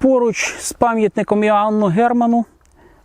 Поруч з пам'ятником Іоанну Герману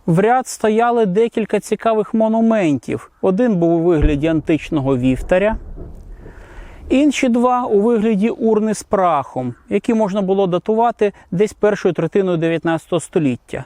в ряд стояли декілька цікавих монументів. Один був у вигляді античного вівтаря, інші два у вигляді урни з прахом, які можна було датувати десь першою третиною 19 століття.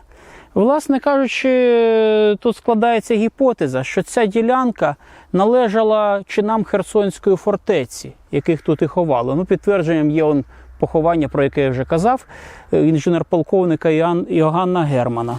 Власне кажучи, тут складається гіпотеза, що ця ділянка належала чинам Херсонської фортеці, яких тут і ховали. Ну, підтвердженням є он поховання, про яке я вже казав, е, інженер-полковника Іоганна Германа.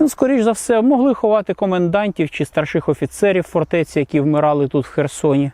Ну, скоріш за все, могли ховати комендантів чи старших офіцерів фортеці, які вмирали тут в Херсоні.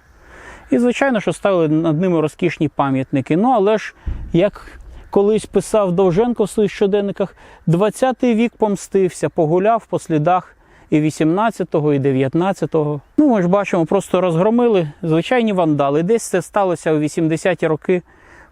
І, звичайно, що ставили над ними розкішні пам'ятники. Ну, але ж, як колись писав Довженко в своїх щоденниках, 20-й вік помстився, погуляв по слідах і 18-го, і 19-го. Ну, ми ж бачимо, просто розгромили звичайні вандали. Десь це сталося у 80-ті роки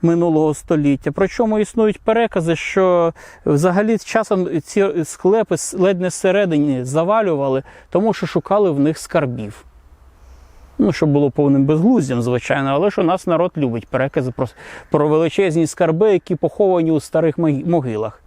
минулого століття. Причому існують перекази, що взагалі часом ці склепи ледь не зсередині завалювали, тому що шукали в них скарбів. Ну, що було повним безглуздям, звичайно, але у нас народ любить перекази про, про величезні скарби, які поховані у старих могилах.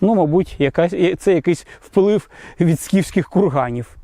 Ну, мабуть, якась, це якийсь вплив від скіфських курганів.